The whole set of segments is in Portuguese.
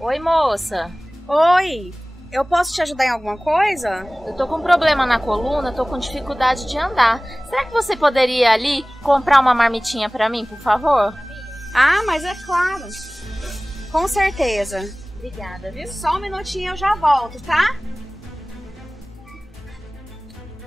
Oi, moça. Oi, eu posso te ajudar em alguma coisa? Eu tô com problema na coluna, tô com dificuldade de andar. Será que você poderia ali comprar uma marmitinha pra mim, por favor? Ah, mas é claro. Com certeza. Obrigada, viu? Só um minutinho eu já volto, tá?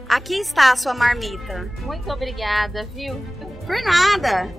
Aqui está a sua marmita. Muito obrigada, viu? Por nada.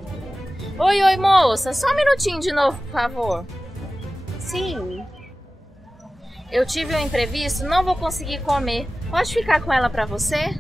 Oi, oi, moça. Só um minutinho de novo, por favor. Sim. Eu tive um imprevisto, não vou conseguir comer. Pode ficar com ela pra você?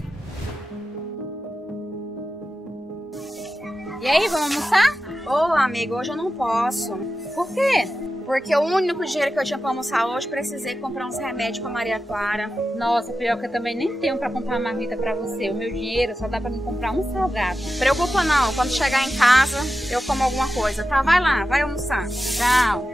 E aí, vamos almoçar? Ô, amigo, hoje eu não posso. Por quê? Porque o único dinheiro que eu tinha pra almoçar hoje, precisei comprar uns remédios pra Maria Clara. Nossa, pior que eu também nem tenho pra comprar uma marmita pra você. O meu dinheiro só dá pra me comprar um salgado. Preocupa não, quando chegar em casa, eu como alguma coisa, tá? Vai lá, vai almoçar. Tchau.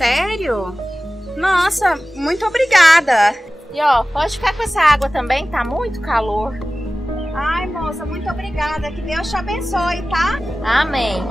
Sério? Nossa, muito obrigada. E ó, pode ficar com essa água também, tá muito calor. Ai, moça, muito obrigada. Que Deus te abençoe, tá? Amém.